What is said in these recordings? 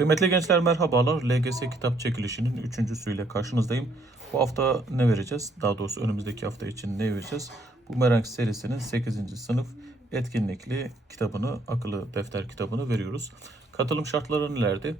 Kıymetli gençler merhabalar. LGS kitap çekilişinin üçüncüsüyle karşınızdayım. Bu hafta ne vereceğiz? Daha doğrusu önümüzdeki hafta için ne vereceğiz? Bu Merak serisinin 8. sınıf etkinlikli kitabını, akıllı defter kitabını veriyoruz. Katılım şartları nelerdi?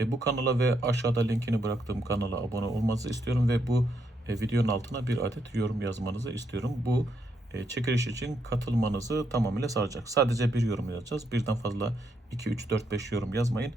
E, bu kanala ve aşağıda linkini bıraktığım kanala abone olmanızı istiyorum ve bu e, videonun altına bir adet yorum yazmanızı istiyorum. Bu e, çekiliş için katılmanızı tamamıyla sağlayacak. Sadece bir yorum yazacağız. Birden fazla 2, 3, 4, 5 yorum yazmayın.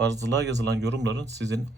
Fazla yazılan yorumların sizin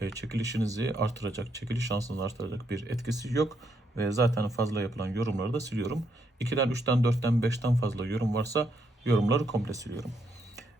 e, çekilişinizi artıracak, çekiliş şansını artıracak bir etkisi yok. Ve zaten fazla yapılan yorumları da siliyorum. 2'den, 3'ten, 4'ten, 5'ten fazla yorum varsa yorumları komple siliyorum.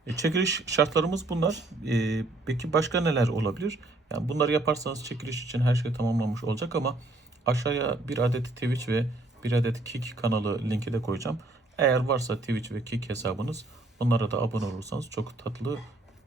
E, çekiliş şartlarımız bunlar. E, peki başka neler olabilir? Yani bunları yaparsanız çekiliş için her şey tamamlanmış olacak ama aşağıya bir adet Twitch ve bir adet Kik kanalı linki de koyacağım. Eğer varsa Twitch ve Kik hesabınız onlara da abone olursanız çok tatlı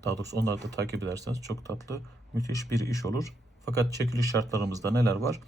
daha doğrusu onları da takip ederseniz çok tatlı müthiş bir iş olur. Fakat çekiliş şartlarımızda neler var?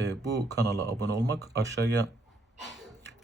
E, bu kanala abone olmak, aşağıya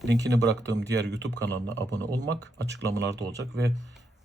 linkini bıraktığım diğer YouTube kanalına abone olmak açıklamalarda olacak ve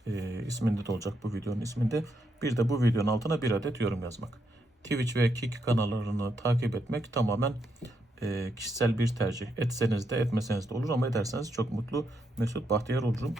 e, isminde de olacak bu videonun isminde. Bir de bu videonun altına bir adet yorum yazmak. Twitch ve Kik kanallarını takip etmek tamamen e, kişisel bir tercih. Etseniz de etmeseniz de olur ama ederseniz çok mutlu, mesut, bahtiyar olurum.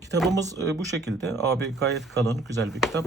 Kitabımız e, bu şekilde. Abi gayet kalın, güzel bir kitap.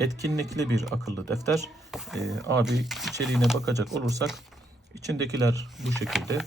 Etkinlikli bir akıllı defter. E, abi içeriğine bakacak olursak içindekiler bu şekilde.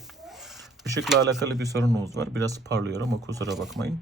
Işıkla alakalı bir sorunumuz var. Biraz parlıyor ama kusura bakmayın.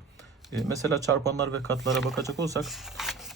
E, mesela çarpanlar ve katlara bakacak olsak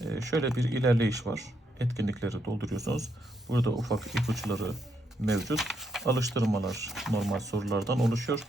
e, şöyle bir ilerleyiş var. Etkinlikleri dolduruyorsunuz. Burada ufak ipuçları mevcut. Alıştırmalar normal sorulardan oluşuyor.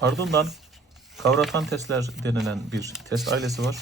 Ardından kavratan testler denilen bir test ailesi var.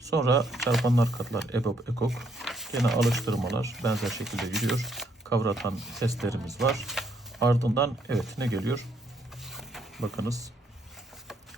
Sonra çarpanlar katlar EBOB EKOK. Gene alıştırmalar benzer şekilde yürüyor. Kavratan testlerimiz var. Ardından evet ne geliyor? Bakınız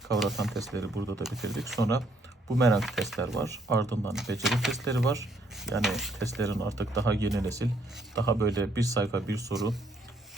kavratan testleri burada da bitirdik. Sonra bu merak testler var. Ardından beceri testleri var. Yani testlerin artık daha yeni nesil, daha böyle bir sayfa bir soru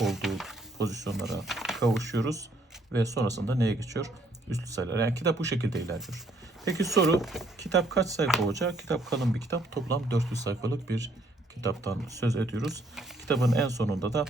olduğu pozisyonlara kavuşuyoruz. Ve sonrasında neye geçiyor? Üstlü sayılar. Yani kitap bu şekilde ilerliyor. Peki soru, kitap kaç sayfa olacak? Kitap kalın bir kitap. Toplam 400 sayfalık bir kitaptan söz ediyoruz. Kitabın en sonunda da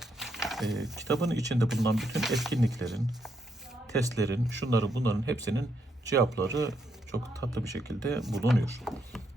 e, kitabın içinde bulunan bütün etkinliklerin, testlerin, şunların bunların hepsinin cevapları çok tatlı bir şekilde bulunuyor.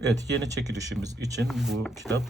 Evet yeni çekilişimiz için bu kitap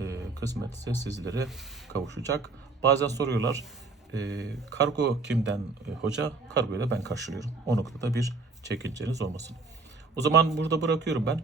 e, kısmetse sizlere kavuşacak. Bazen soruyorlar e, kargo kimden e, hoca? Kargoyu da ben karşılıyorum. O noktada bir çekinceniz olmasın. O zaman burada bırakıyorum ben.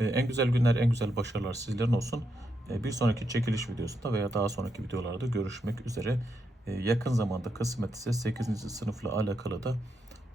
E, en güzel günler, en güzel başarılar sizlerin olsun. E, bir sonraki çekiliş videosunda veya daha sonraki videolarda görüşmek üzere. E, yakın zamanda kısmet ise 8. sınıfla alakalı da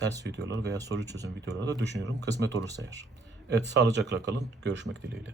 ders videoları veya soru çözüm videoları da düşünüyorum. Kısmet olursa eğer. Evet sağlıcakla kalın. Görüşmek dileğiyle.